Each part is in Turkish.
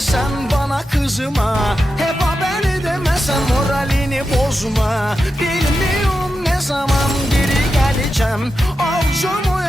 sen bana kızıma Hep haber demesen moralini bozma. Bilmiyorum ne zaman geri geleceğim Avcumu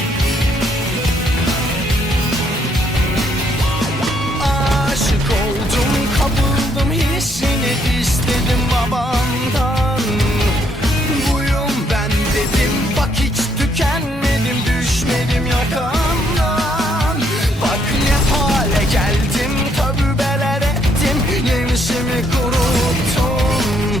Bak ne hale geldim tövbeler ettim. Yemişimi kuruttum.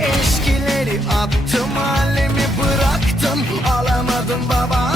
Eskileri attım halimi bıraktım. Alamadım babam.